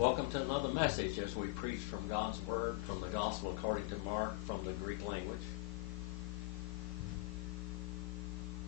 Welcome to another message as we preach from God's Word, from the Gospel according to Mark, from the Greek language.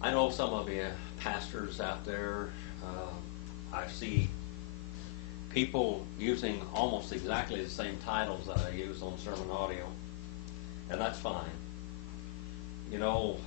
I know some of you pastors out there, uh, I see people using almost exactly the same titles that I use on SermonAudio, and that's fine. You know,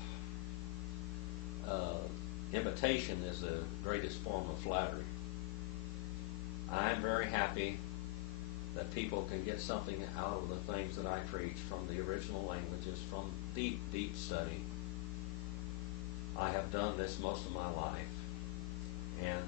uh, imitation is the greatest form of flattery. I'm very happy that people can get something out of the things that I preach from the original languages, from deep, deep study. I have done this most of my life, and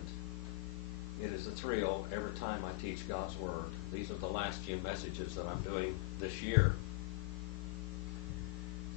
it is a thrill every time I teach God's Word. These are the last few messages that I'm doing this year.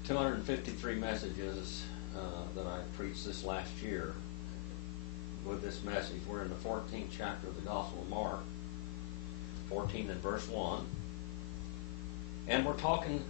253 messages uh, that I preached this last year with this message. We're in the 14th chapter of the Gospel of Mark, 14 and verse 1. And we're talking,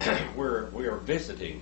we're, we are visiting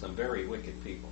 some very wicked people.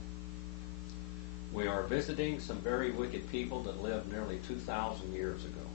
We are visiting some very wicked people that lived nearly 2,000 years ago.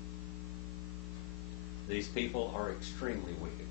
These people are extremely wicked.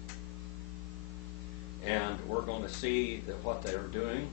And we're going to see that what they are doing,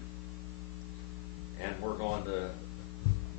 and we're going to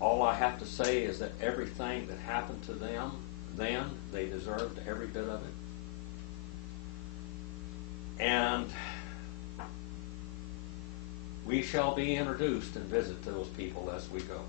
all I have to say is that everything that happened to them then, they deserved every bit of it. And we shall be introduced and visit those people as we go.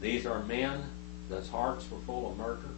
These are men whose hearts were full of murder,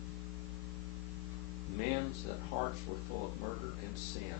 men that hearts were full of murder and sin,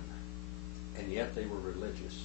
and yet they were religious.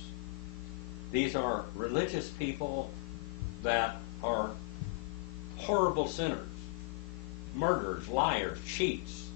These are religious people that are horrible sinners, murderers, liars, cheats,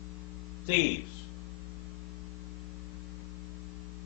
thieves,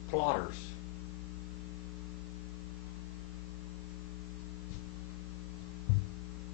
plotters.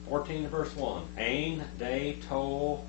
Fourteen verse one. Ain de to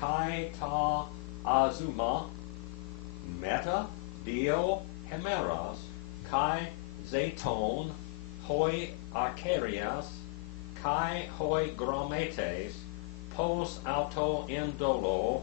kai ta azuma, meta dio hemeras, kai zeton, hoi archerias, kai hoi grometes, pos auto indolo,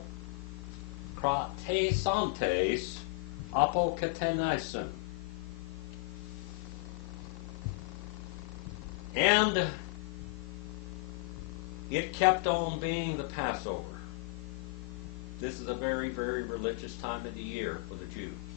kratesantes, apokatenaisen. And it kept on being the Passover. This is a very, very religious time of the year for the Jews.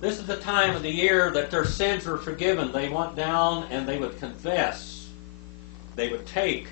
This is the time of the year that their sins were forgiven. They went down and they would confess. They would take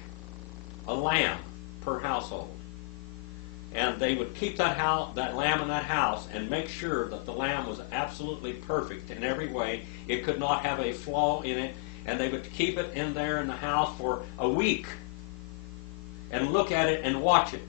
a lamb per household. And they would keep that that lamb in that house and make sure that the lamb was absolutely perfect in every way. It could not have a flaw in it. And they would keep it in there in the house for a week and look at it and watch it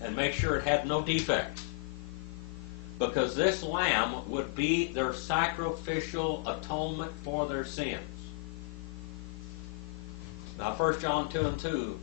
and make sure it had no defects because this lamb would be their sacrificial atonement for their sins. Now 1 John 2 and 2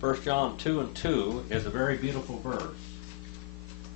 1 John 2 and 2 is a very beautiful verse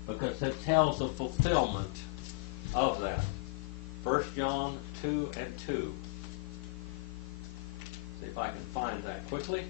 because it tells the fulfillment of that. 1 John 2 and 2. See if I can find that quickly.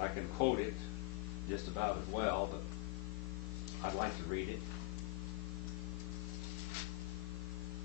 I can quote it just about as well, but I'd like to read it.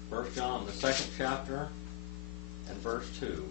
First John, the second chapter, and verse 2,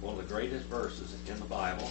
one of the greatest verses in the Bible.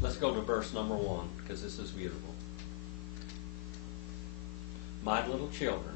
Let's go to verse number 1, because this is beautiful. My little children,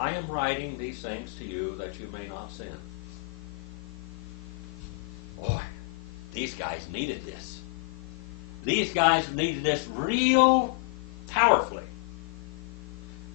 I am writing these things to you that you may not sin. Boy, these guys needed this. These guys needed this real powerfully.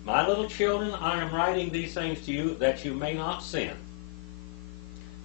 My little children, I am writing these things to you that you may not sin.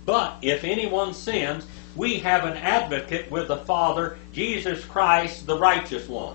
But if anyone sins, we have an advocate with the Father, Jesus Christ, the righteous one.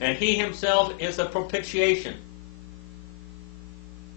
And he himself is the propitiation,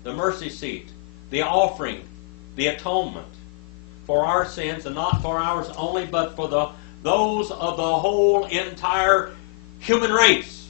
the mercy seat, the offering, the atonement for our sins, and not for ours only, but for the those of the whole entire human race.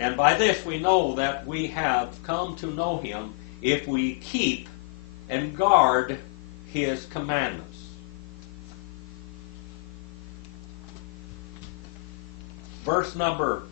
And by this we know that we have come to know him if we keep and guard his commandments. Verse number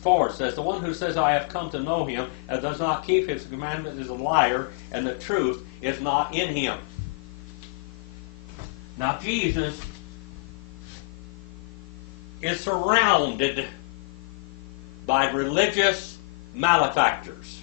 4 says, The one who says, I have come to know him, and does not keep his commandments is a liar, and the truth is not in him. Now, Jesus is surrounded by religious malefactors.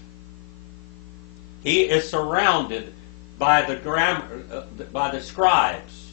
He is surrounded by the grammar, uh, by the scribes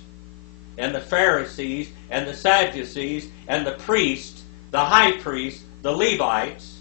and the Pharisees and the Sadducees and the priests, the high priests, the Levites,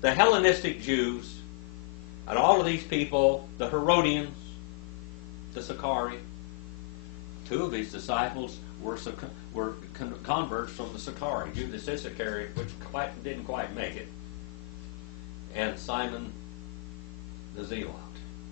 the Hellenistic Jews, and all of these people, the Herodians, the Sicarii. Two of his disciples were, were converts from the Sicarii, Judas Iscariot, which quite, didn't quite make it, and Simon the Zealot.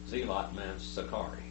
Zealot means Sicarii.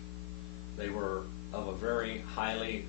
They were of a very highly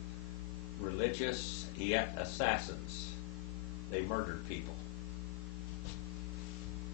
religious yet assassins. They murdered people.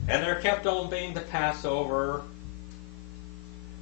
And there kept on being the Passover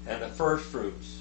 and the first fruits,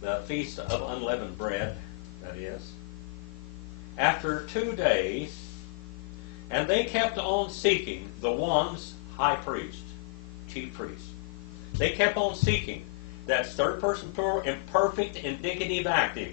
the feast of unleavened bread, that is. After two days, and they kept on seeking the one's high priest, chief priest. They kept on seeking. That's third person plural, imperfect, indicative, active.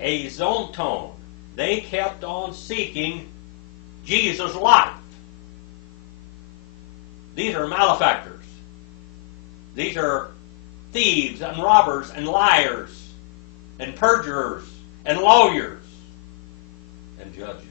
A zonton. They kept on seeking Jesus' life. These are malefactors. These are thieves and robbers and liars and perjurers and lawyers and judges.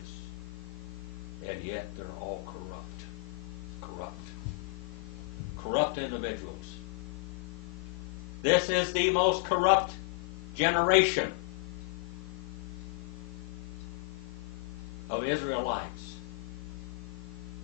And yet they're all corrupt. Corrupt. Corrupt individuals. This is the most corrupt generation of Israelites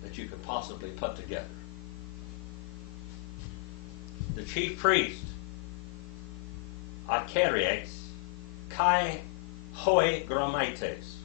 that you could possibly put together. The chief priest, Acharies, Kai Hoi Grammates.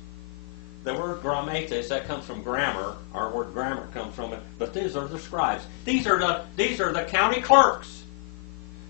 The word grammates, that comes from grammar. Our word grammar comes from it. But these are the scribes. These are the, these are the county clerks.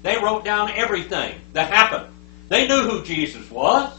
They wrote down everything that happened. They knew who Jesus was.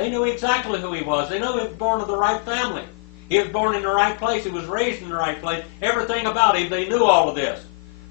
They knew exactly who he was. They knew he was born of the right family. He was born in the right place. He was raised in the right place. Everything about him, they knew all of this.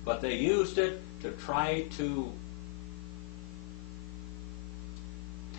But they used it to try to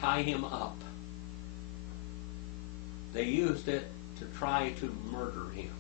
tie him up. They used it to try to murder him.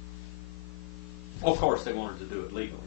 Of course, they wanted to do it legally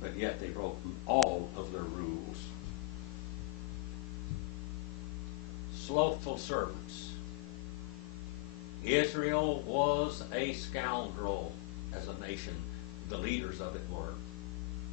but yet they broke all of their rules. Slothful servants. Israel was a scoundrel as a nation. The leaders of it were.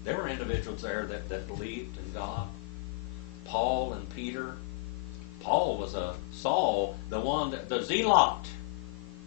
There were individuals there that, that believed in God. Paul and Peter. Paul was a Saul, the one that, the zealot,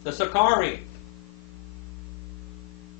the Sicarii.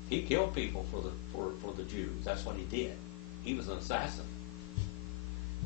He killed people for the for, for the Jews. That's what he did. He was an assassin.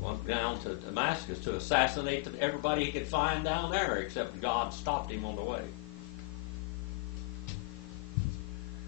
Went down to Damascus to assassinate everybody he could find down there, except God stopped him on the way.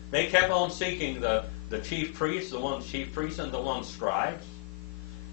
They kept on seeking the, the chief priests, the one chief priests and the one scribes.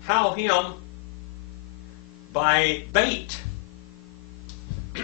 How him by bait.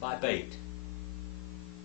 by bait.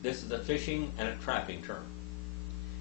This is a fishing and a trapping term.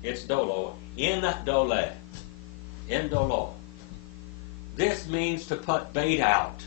It's dolo. In dole. In dolo. This means to put bait out,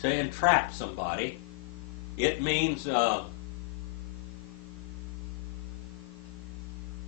to entrap somebody. It means uh,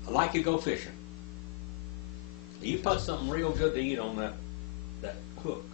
like you go fishing. You put something real good to eat on that, that hook.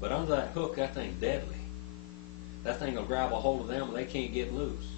But under that hook, that thing's deadly. That thing will grab a hold of them and they can't get loose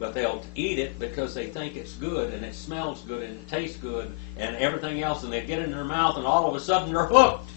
but they'll eat it because they think it's good and it smells good and it tastes good and everything else, and they get it in their mouth, and all of a sudden they're hooked.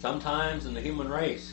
Sometimes in the human race,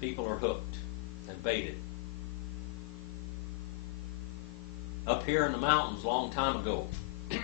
people are hooked and baited. up here in the mountains a long time ago.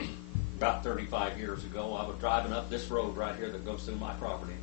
About 35 years ago, I was driving up this road right here that goes through my property.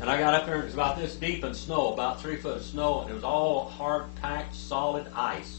And I got up there and it was about this deep in snow, about three foot of snow, and it was all hard packed, solid ice.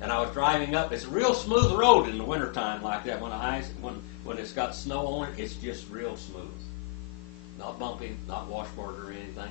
And I was driving up. It's a real smooth road in the wintertime like that. When the ice, when when it's got snow on it, it's just real smooth. Not bumpy, not washboard or anything.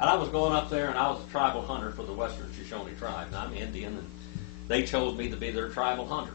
And I was going up there, and I was a tribal hunter for the Western Shoshone tribe. And I'm Indian, and they chose me to be their tribal hunter.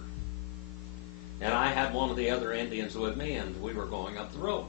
And I had one of the other Indians with me, and we were going up the road.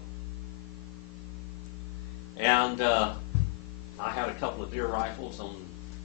And uh, I had a couple of deer rifles on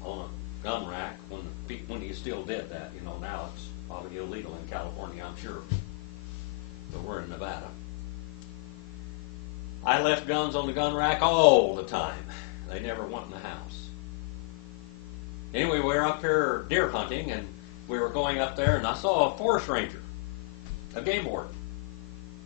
on a gun rack when when you still did that. You know, now it's probably illegal in California, I'm sure. But we're in Nevada. I left guns on the gun rack all the time. They never went in the house. Anyway, we were up here deer hunting, and we were going up there, and I saw a forest ranger, a game warden.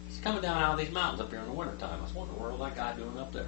He's coming down out of these mountains up here in the wintertime. I said, what in the that guy doing up there?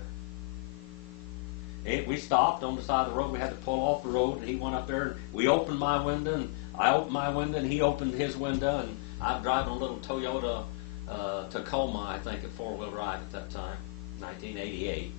And we stopped on the side of the road. We had to pull off the road, and he went up there, and we opened my window, and I opened my window, and he opened his window, and I'm driving a little Toyota uh, Tacoma, I think, at four-wheel drive at that time, 1988,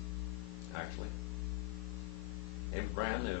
actually. It was brand new,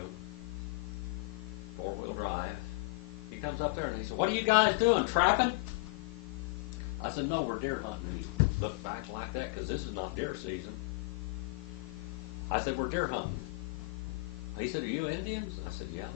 four-wheel drive. He comes up there and he said, "What are you guys doing? Trapping?" I said, "No, we're deer hunting." He looked back like that because this is not deer season. I said, "We're deer hunting." He said, "Are you Indians?" I said, "Yeah."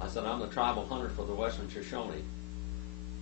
I said, "I'm the tribal hunter for the Western Shoshone,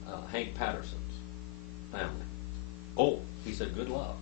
uh, Hank Patterson's family." Oh, he said, "Good luck."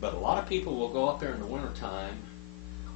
But a lot of people will go up there in the wintertime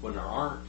when there aren't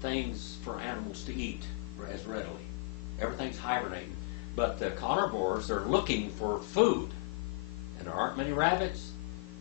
things for animals to eat as readily. Everything's hibernating. But the carnivores are looking for food. And there aren't many rabbits,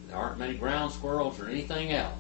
there aren't many ground squirrels or anything else.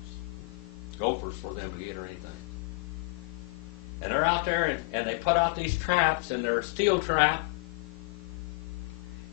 Gophers for them to eat or anything. And they're out there and, and they put out these traps and they're a steel trap.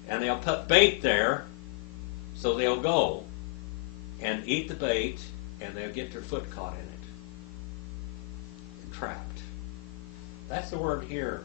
And they'll put bait there so they'll go and eat the bait and they'll get their foot caught in it and trapped. That's the word here,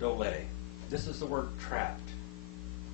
dole. This is the word trapped,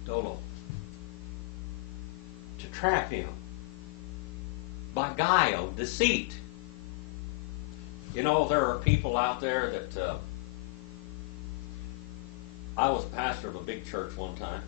dolo. To trap him by guile, deceit. You know, there are people out there that. Uh, I was pastor of a big church one time,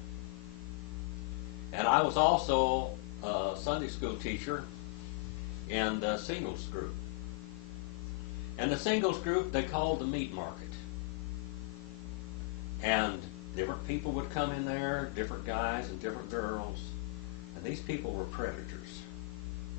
and I was also a Sunday school teacher in the singles group. And the singles group they called the meat market. And different people would come in there, different guys and different girls. And these people were predators.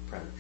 Predators.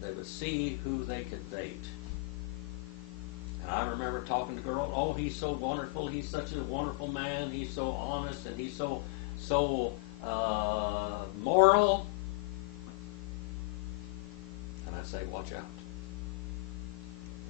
They would see who they could date. And I remember talking to girls, oh, he's so wonderful, he's such a wonderful man, he's so honest, and he's so so uh, moral. And I say, watch out.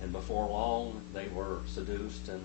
And before long, they were seduced and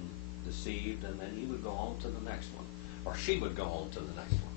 deceived, and then he would go on to the next one, or she would go on to the next one,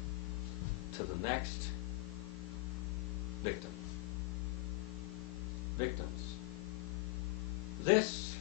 to the next victim. Victims. This,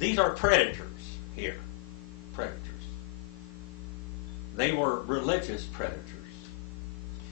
these are predators here. Predators. They were religious predators.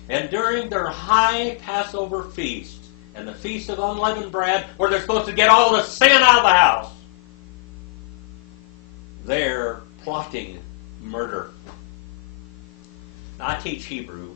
And during their high Passover feast and the Feast of Unleavened Bread, where they're supposed to get all the sin out of the house, they're plotting murder. Now, I teach Hebrew,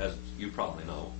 as you probably know.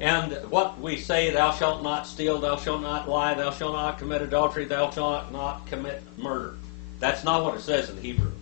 And what we say, thou shalt not steal, thou shalt not lie, thou shalt not commit adultery, thou shalt not commit murder. That's not what it says in Hebrew.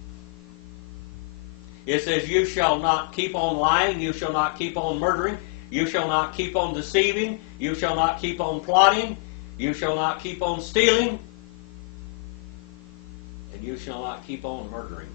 It says, You shall not keep on lying, you shall not keep on murdering, you shall not keep on deceiving, you shall not keep on plotting, you shall not keep on stealing, and you shall not keep on murdering.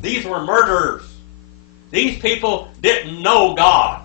These were murderers. These people didn't know God.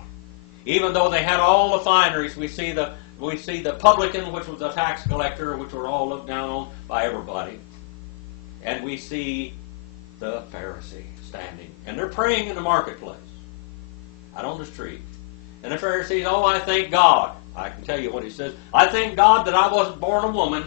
Even though they had all the fineries, we see the we see the publican, which was a tax collector, which were all looked down on by everybody. And we see the Pharisee standing. And they're praying in the marketplace, out on the street. And the Pharisees, oh, I thank God. I can tell you what he says. I thank God that I wasn't born a woman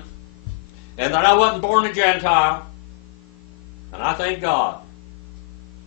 and that I wasn't born a Gentile. And I thank God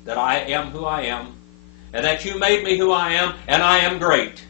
that I am who I am and that you made me who I am and I am great.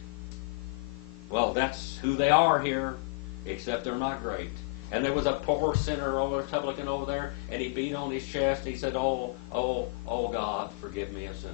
Well, that's who they are here, except they're not great. And there was a poor sinner over publican over there, and he beat on his chest. And he said, "Oh, oh, oh, God, forgive me, a sinner."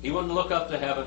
He wouldn't look up to heaven.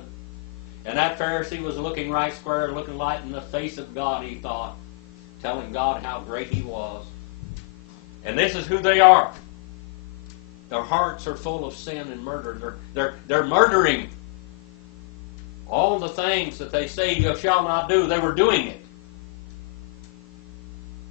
And that Pharisee was looking right square, looking right in the face of God, he thought, telling God how great he was. And this is who they are. Their hearts are full of sin and murder. They're, they're, they're murdering. All the things that they say you shall not do, they were doing it.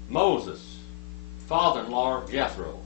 Moses, father-in-law Jethro.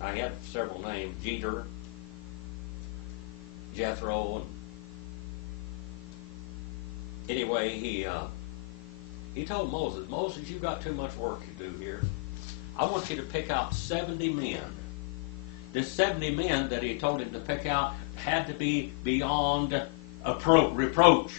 I had several names, Jeter, Jethro, anyway, he uh, he told Moses, Moses, you've got too much work to do here. I want you to pick out 70 men. The 70 men that he told him to pick out had to be beyond reproach.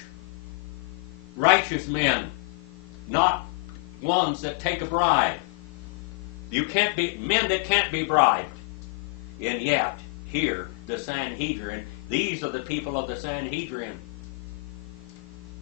Righteous men, not ones that take a bribe. You can't be men that can't be bribed. And yet, here, the Sanhedrin, these are the people of the Sanhedrin.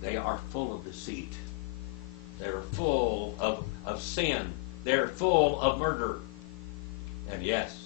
They are full of deceit. They're full of, of sin. They're full of murder. And yes,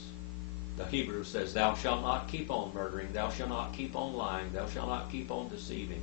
the Hebrew says, Thou shalt not keep on murdering, thou shalt not keep on lying, thou shalt not keep on deceiving,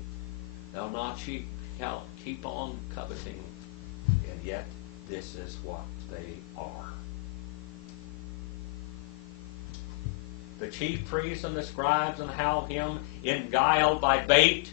thou not keep on coveting. And yet, this is what they are. The chief priests and the scribes and how him beguiled by bait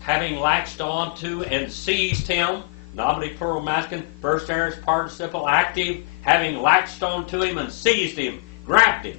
having latched on to and seized him, nominative plural masculine, first aorist participle active, having latched on to him and seized him, grabbed him.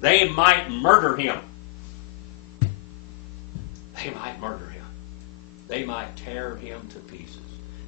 They might murder him. They might murder him. They might tear him to pieces.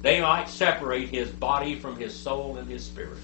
They might separate his body from his soul and his spirit.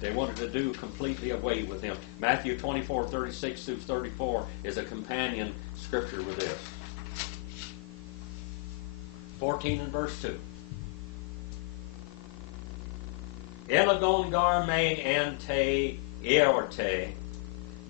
They wanted to do completely away with him. Matthew 24, 36 through 34 is a companion scripture with this. 14 and verse 2. Elagon gar me ante eorte,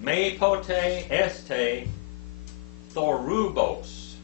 me pote este thorubos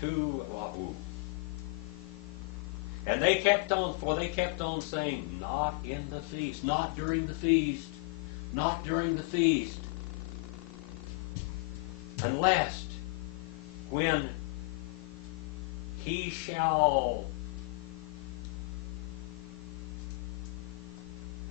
tu uh, wau. And they kept on, for they kept on saying, not in the feast, not during the feast, not during the feast. Unless when he shall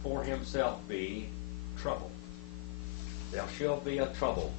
for himself be trouble. There shall be a trouble.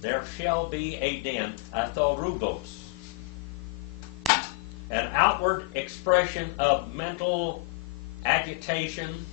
There shall be a den, a thorubos outward expression of mental agitation,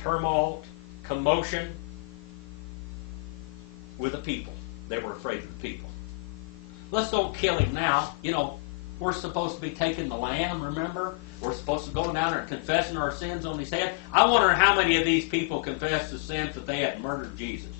tumult, commotion with the people. They were afraid of the people. Let's don't kill him now. You know, we're supposed to be taking the lamb, remember? We're supposed to go down there and confessing our sins on his head. I wonder how many of these people confessed the sins that they had murdered Jesus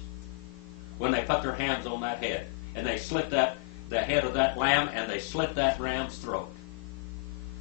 when they put their hands on that head and they slit that the head of that lamb and they slit that ram's throat.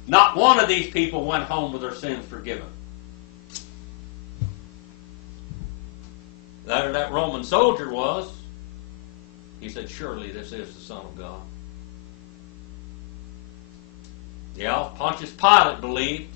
Not one of these people went home with their sins forgiven. That that Roman soldier was. He said, Surely this is the Son of God. Yeah, Pontius Pilate believed.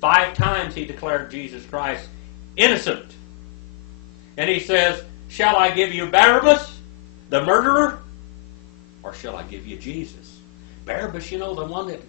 Five times he declared Jesus Christ innocent. And he says, Shall I give you Barabbas, the murderer? Or shall I give you Jesus? Barabbas, you know, the one that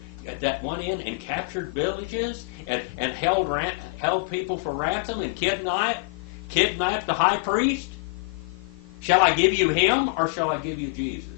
that went in and captured villages and, and held held people for ransom and kidnapped kidnapped the high priest? Shall I give you him or shall I give you Jesus?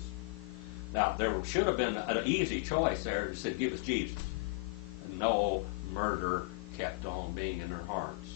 Now there should have been an easy choice there. It said, "Give us Jesus." No murder kept on being in their hearts.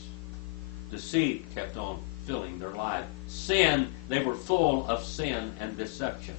Deceit kept on filling their lives. Sin, they were full of sin and deception.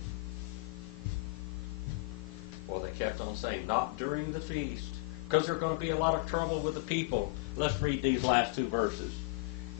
Well, they kept on saying, not during the feast, because there's going to be a lot of trouble with the people. Let's read these last two verses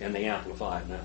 in the Amplified now.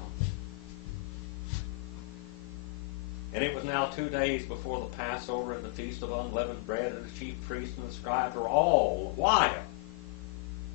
And it was now two days before the Passover and the Feast of Unleavened Bread, and the chief priests and the scribes were all while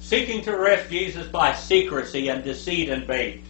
seeking to arrest Jesus by secrecy and deceit and bait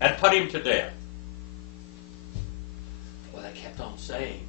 and put him to death. Well, they kept on saying,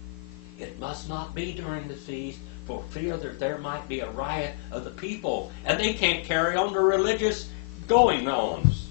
it must not be during the feast for fear that there might be a riot of the people and they can't carry on the religious going ons.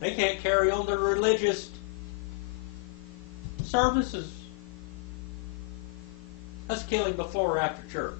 They can't carry on the religious services. Let's kill him before or after church.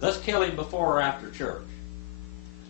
Let's kill him before or after church.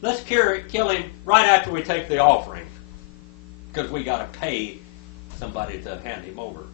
Let's kill him right after we take the offering because we got to pay somebody to hand him over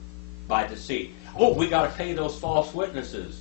by deceit. Oh, we got to pay those false witnesses.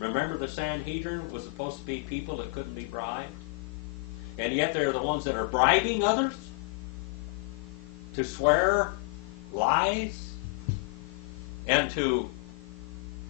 Remember the Sanhedrin was supposed to be people that couldn't be bribed? And yet they're the ones that are bribing others to swear lies and to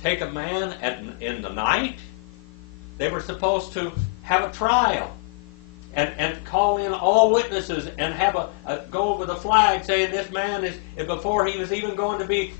take a man at, in the night. They were supposed to have a trial and, and call in all witnesses and have a, a go over the flag saying this man is before he was even going to be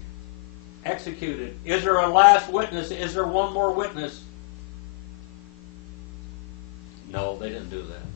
executed. Is there a last witness? Is there one more witness? No, they didn't do that.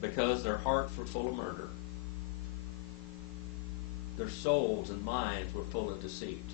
Because their hearts were full of murder. Their souls and minds were full of deceit.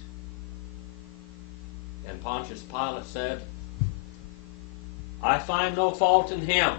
And Pontius Pilate said, I find no fault in him.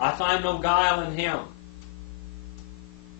I find no guile in him.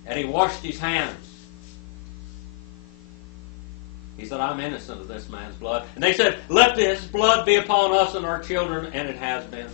And he washed his hands. He said, I'm innocent of this man's blood. And they said, Let this blood be upon us and our children. And it has been.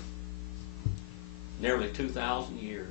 Nearly 2,000 years.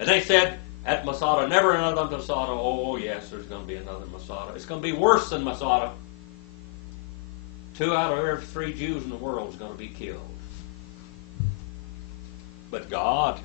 And they said at Masada, never another Masada. Oh, yes, there's going to be another Masada. It's going to be worse than Masada. Two out of every three Jews in the world is going to be killed. But God,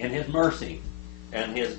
in His mercy and His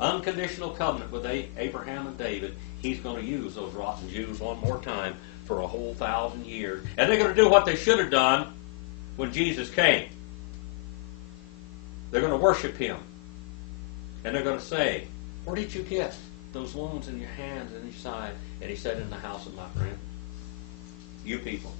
unconditional covenant with Abraham and David, He's going to use those rotten Jews one more time for a whole thousand years. And they're going to do what they should have done when Jesus came. They're going to worship Him. And they're going to say, Where did you get those wounds in your hands and your side? And He said, In the house of my friend. You people.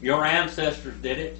Your ancestors did it.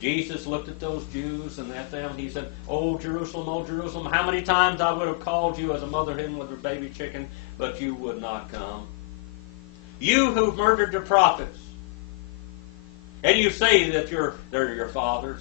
Jesus looked at those Jews and at them. He said, Oh, Jerusalem, oh, Jerusalem, how many times I would have called you as a mother hen with her baby chicken, but you would not come. You who murdered the prophets, and you say that you're, they're your fathers.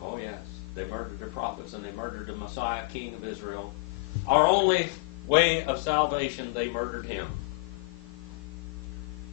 Oh, yes, they murdered the prophets and they murdered the Messiah, King of Israel. Our only way of salvation, they murdered him.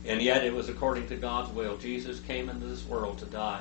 And yet it was according to God's will. Jesus came into this world to die.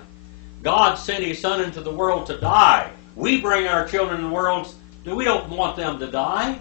God sent his son into the world to die. We bring our children in the world, we don't want them to die.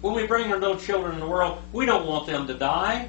When we bring our little children in the world, we don't want them to die.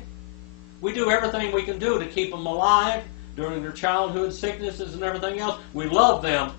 We do everything we can do to keep them alive during their childhood sicknesses and everything else. We love them.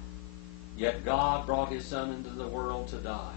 Yet God brought his son into the world to die.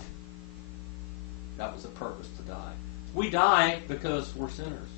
That was the purpose to die. We die because we're sinners.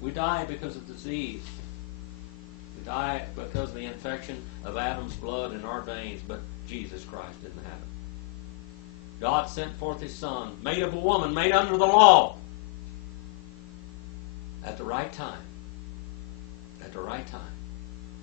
We die because of disease. We die because of the infection of Adam's blood in our veins, but Jesus Christ didn't have it. God sent forth His Son, made of a woman, made under the law, at the right time. At the right time.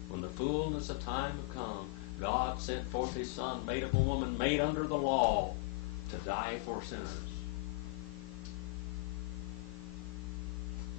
When the fullness of time had come, God sent forth His Son, made of a woman, made under the law, to die for sinners.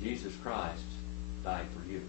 Jesus Christ died for you.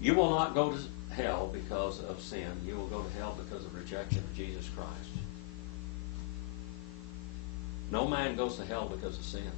You will not go to hell because of sin. You will go to hell because of rejection of Jesus Christ. No man goes to hell because of sin.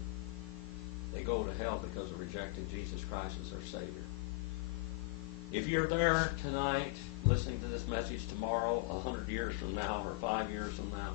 They go to hell because of rejecting Jesus Christ as their Savior. If you're there tonight, listening to this message tomorrow, a hundred years from now, or five years from now,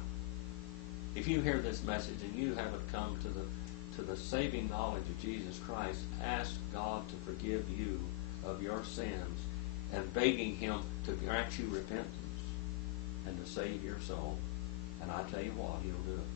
if you hear this message and you haven't come to the to the saving knowledge of Jesus Christ, ask God to forgive you of your sins and begging Him to grant you repentance and to save your soul. And I tell you what, He'll do it.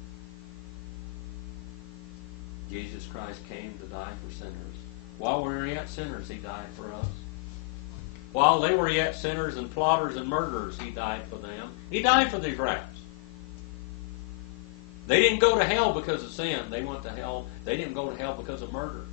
Jesus Christ came to die for sinners. While we were yet sinners, He died for us. While they were yet sinners and plotters and murderers, he died for them. He died for these rats. They didn't go to hell because of sin. They went to hell. They didn't go to hell because of murder.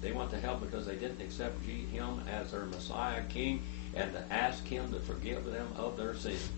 They went to hell because they didn't accept him as their Messiah King and to ask him to forgive them of their sins.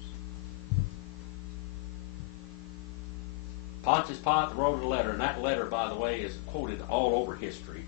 Pontius Pilate wrote a letter, and that letter, by the way, is quoted all over history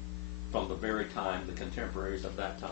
from the very time, the contemporaries of that time.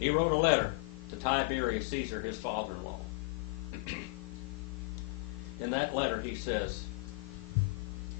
He wrote a letter to Tiberius Caesar, his father in that letter, he says,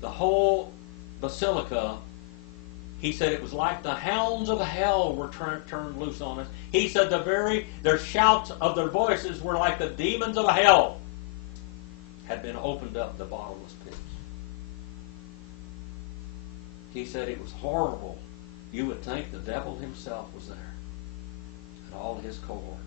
the whole basilica, he said it was like the hounds of hell were turned, turned loose on us. He said the very, their shouts of their voices were like the demons of hell had been opened up the bottomless pits. He said it was horrible. You would think the devil himself was there and all his cohorts.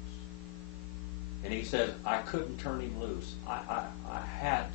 And he says, I couldn't turn him loose. I, I, I had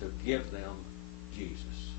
to give them Jesus.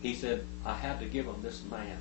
He said, I had to give them this man.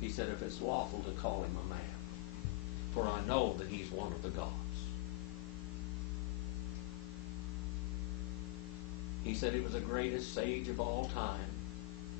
He said, if it's lawful to call him a man, for I know that he's one of the gods. He said he was the greatest sage of all time,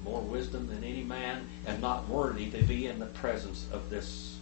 more wisdom than any man, and not worthy to be in the presence of this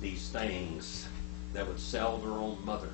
these things that would sell their own mother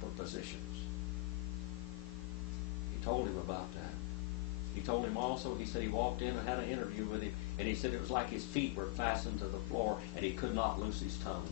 for positions. He told him about that. He told him also, he said he walked in and had an interview with him, and he said it was like his feet were fastened to the floor and he could not loose his tongue.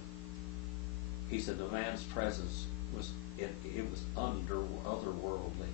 He said the man's presence was, it, it was under, otherworldly.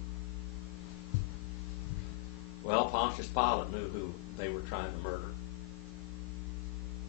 Well, Pontius Pilate knew who they were trying to murder.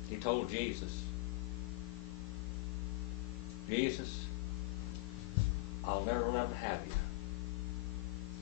He told Jesus, Jesus, I'll never let them have you.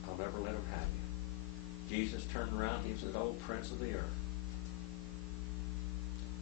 I'll never let them have you. Jesus turned around, he said, Oh, Prince of the earth,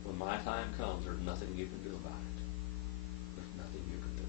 when my time comes, there's nothing you can do about it. There's nothing you can do.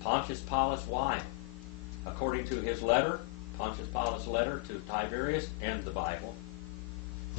Pontius Pilate's wife, according to his letter, Pontius Pilate's letter to Tiberius and the Bible,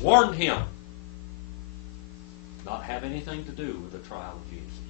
warned him not have anything to do with the trial of Jesus.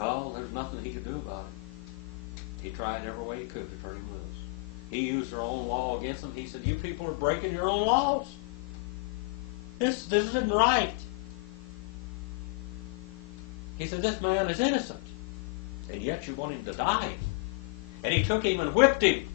Oh, there's nothing he could do about it. He tried every way he could to turn him loose. He used their own law against them. He said, You people are breaking your own laws. This, this isn't right. He said, This man is innocent and yet you want him to die. And he took him and whipped him.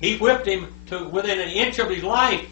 He whipped him to within an inch of his life.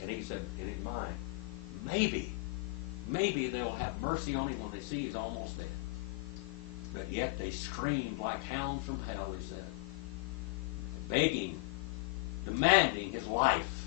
And he said in his mind, maybe, maybe they'll have mercy on him when they see he's almost dead. But yet they screamed like hounds from hell, he said, begging, demanding his life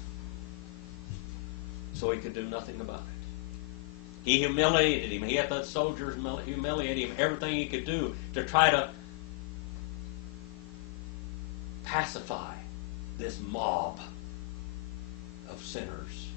so he could do nothing about it. He humiliated him. He had the soldiers humiliate him, everything he could do to try to pacify this mob of sinners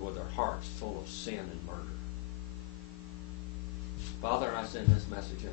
with their hearts full of sin and murder. Father, I send this message out.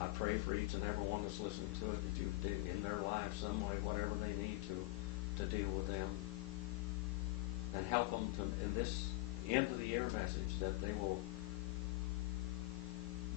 I pray for each and every one that's listening to it that you do in their life some way, whatever they need to, to deal with them. And help them to, in this end of the year message, that they will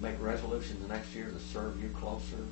make resolutions the next year to serve you closer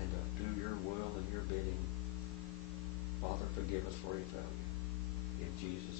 and to do your will forbidding. Father, forgive us for a failure. In Jesus' name.